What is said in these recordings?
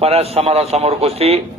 परत समोरासमोर गोष्टी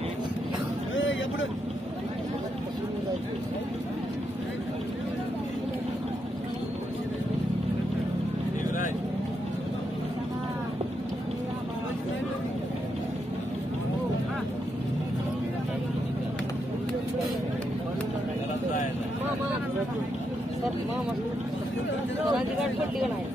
स्वराजी गाठ पडली का नाही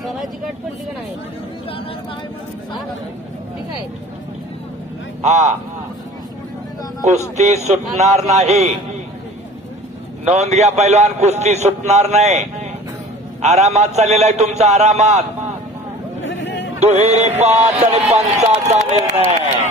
स्वराजी गाठ पडली का नाही ठीक आहे हा. कुस्ती सुटणार नाही. नोंद घ्या पैलवान कुस्ती सुटणार नाही. आरामात चाललेला आहे तुमचा आरामात. दुहेरी पाच आणि पंचाचा निर्णय.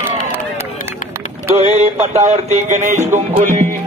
दुहेरी पटावरती गणेश कुंकुली.